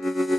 you.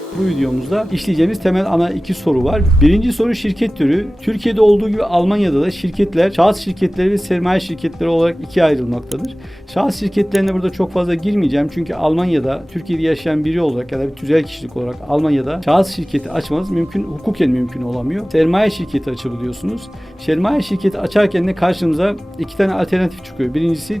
Bu videomuzda işleyeceğimiz temel ana iki soru var. Birinci soru şirket türü. Türkiye'de olduğu gibi Almanya'da da şirketler şahıs şirketleri ve sermaye şirketleri olarak ikiye ayrılmaktadır. Şahıs şirketlerine burada çok fazla girmeyeceğim çünkü Almanya'da Türkiye'de yaşayan biri olarak ya da bir tüzel kişilik olarak Almanya'da şahıs şirketi açmanız mümkün, hukuken mümkün olamıyor. Sermaye şirketi açabiliyorsunuz. Sermaye şirketi açarken de karşımıza iki tane alternatif çıkıyor. Birincisi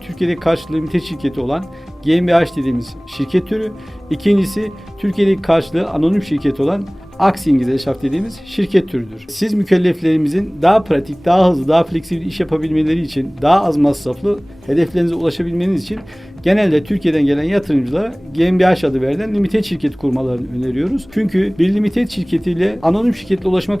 Türkiye'de karşılığı limited şirketi olan GmbH dediğimiz şirket türü. İkincisi Türkiye'deki karşılığı anonim şirket olan Aksi İngilizce dediğimiz şirket türüdür. Siz mükelleflerimizin daha pratik, daha hızlı, daha fleksibil iş yapabilmeleri için, daha az masraflı hedeflerinize ulaşabilmeniz için genelde Türkiye'den gelen yatırımcılara GmbH adı verilen limited şirket kurmalarını öneriyoruz. Çünkü bir limited şirketiyle anonim şirketle ulaşmak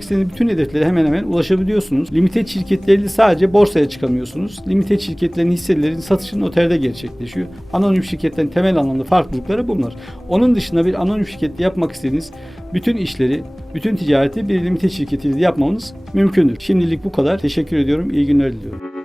istediğiniz bütün hedeflere hemen hemen ulaşabiliyorsunuz. Limited şirketleriyle sadece borsaya çıkamıyorsunuz. Limited şirketlerin hisselerin satışı noterde gerçekleşiyor. Anonim şirketten temel anlamda farklılıkları bunlar. Onun dışında bir anonim şirketle yapmak istediğiniz bütün işleri, bütün ticareti bir limited şirketiyle yapmamız mümkündür. Şimdilik bu kadar. Teşekkür ediyorum. İyi günler diliyorum.